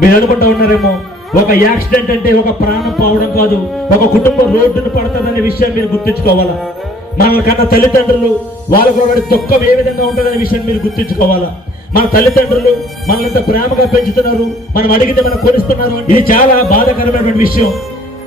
మీరు అనుకుంటా ఉన్నారేమో? ఒక యాక్సిడెంట్ అంటే ఒక ప్రాణం పోవడం కాదు. ఒక కుటుంబం రోడ్డును పడుతుందనే విషయం మీరు గుర్తుంచుకోవాలా? మన కన్న తల్లిదండ్రులు వాళ్ళకు వాడి దుఃఖం ఏ విధంగా ఉంటుందనే విషయం మీరు గుర్తుంచుకోవాలా? మన తల్లిదండ్రులు మనల్ని ఎంత ప్రేమగా పెంచుతున్నారు? మనం అడిగితే మనం కొనిస్తున్నారు అంటే ఇది చాలా బాధాకరమైనటువంటి విషయం.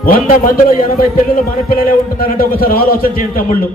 వంద మందిలో ఎనభై పిల్లలు మన పిల్లలే ఉంటున్నారంటే ఒకసారి ఆలోచన చేయండి తమ్ముళ్ళు.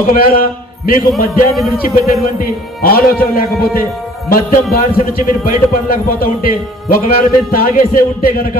ఒకవేళ మీకు మద్యాన్ని విడిచిపెట్టేటువంటి ఆలోచన లేకపోతే మద్యం బానిస నుంచి మీరు బయటపడలేకపోతా ఉంటే ఒకవేళ మీరు తాగేసే ఉంటే గనక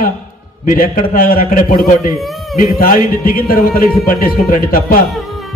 మీరు ఎక్కడ తాగారు అక్కడే పడుకోండి. మీకు తాగింది దిగిన తర్వాత లేచి బండేసుకుంటారండి తప్ప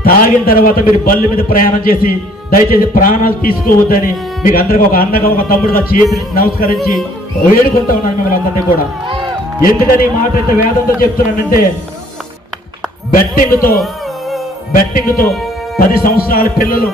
తాగిన తర్వాత మీరు బళ్ళు మీద ప్రయాణం చేసి దయచేసి ప్రాణాలు తీసుకోవద్దని మీకు అందరికి ఒక అన్నగా ఒక తమ్ముడుగా చేతులు నమస్కరించి వేడుకుంటా ఉన్నాను మిమ్మల్ని అందరినీ కూడా. ఎందుకని ఈ మాట అయితే వేదంతో చెప్తున్నానంటే బెట్టింగ్తో బెట్టింగ్తో పది సంవత్సరాల పిల్లలు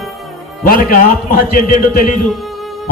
వాళ్ళకి ఆత్మహత్య ఏంటో తెలియదు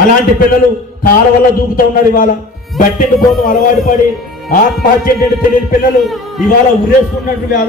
అలాంటి పిల్లలు కాల వల్ల దూకుతూ ఉన్నారు ఇవాళ. బెట్టింగ్ పోవడం అలవాటు పడి ఆత్మహత్య ఏంటంటే తెలియని పిల్లలు ఇవాళ ఉరేసుకున్నట్టు ఇవాళ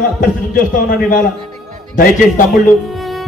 చూస్తూ ఉన్నాను ఇవాళ. దయచేసి తమ్ముళ్ళు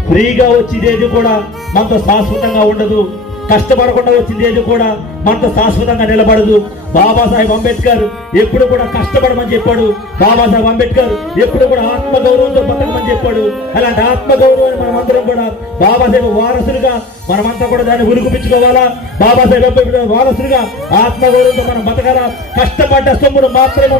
ఫ్రీగా వచ్చింది కూడా మనతో శాశ్వతంగా ఉండదు. కష్టపడకుండా వచ్చింది ఏది కూడా మనతో శాశ్వతంగా నిలబడదు. బాబాసాహెబ్ అంబేద్కర్ ఎప్పుడు కూడా కష్టపడమని చెప్పాడు. బాబాసాహెబ్ అంబేద్కర్ ఎప్పుడు కూడా ఆత్మగౌరవంతో బతకమని చెప్పాడు. అలాంటి ఆత్మగౌరవాన్ని మనం అందరం కూడా బాబాసాహెబ్ వారసులుగా మనమంతా కూడా దాన్ని ఉరుకుపించుకోవాలా? బాబాసాహెబ్ అంబేద్కర్ వారసులుగా ఆత్మగౌరవంతో మనం బతకాలా? కష్టపడ్డ సొమ్మును మాత్రమే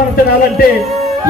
మనం తినాలంటే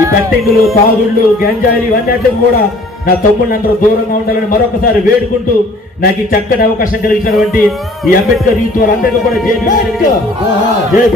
ఈ బెట్టింగులు తాగుళ్ళు గంజాయిలు ఇవన్నీ కూడా నా తమ్ముడిని అందరూ దూరంగా ఉండాలని మరొకసారి వేడుకుంటూ నాకు ఈ చక్కటి అవకాశం కలిగించినటువంటి ఈ అంబేద్కర్ యూత్ వాళ్ళందరికీ కూడా జై భీమ్. జై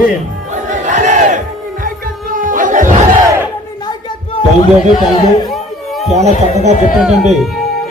చాలా చక్కగా చెప్పండి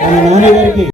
మన నాన్నగారికి